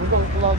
Buradan kulağım